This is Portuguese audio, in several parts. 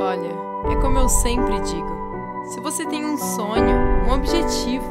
Olha, é como eu sempre digo: se você tem um sonho, um objetivo,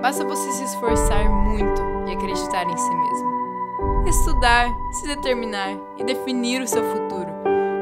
basta você se esforçar muito e acreditar em si mesmo. Estudar, se determinar e definir o seu futuro.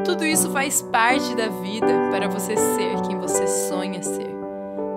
Tudo isso faz parte da vida para você ser quem você sonha ser.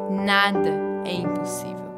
Nada é impossível.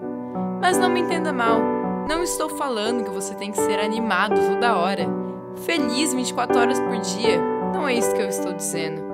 Mas não me entenda mal, não estou falando que você tem que ser animado toda hora, feliz 24 horas por dia. Não é isso que eu estou dizendo.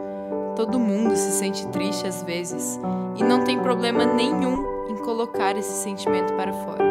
Todo mundo se sente triste às vezes e não tem problema nenhum em colocar esse sentimento para fora.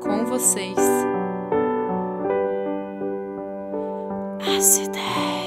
Com vocês, acidez.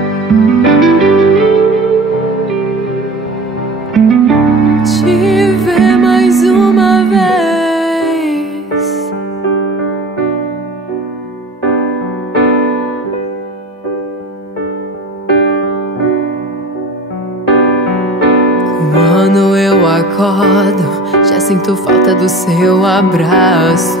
Acordo, já sinto falta do seu abraço.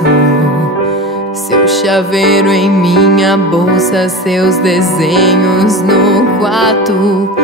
Seu chaveiro em minha bolsa, seus desenhos no quarto.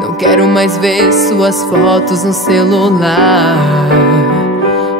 Não quero mais ver suas fotos no celular.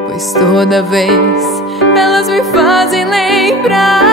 Pois toda vez elas me fazem lembrar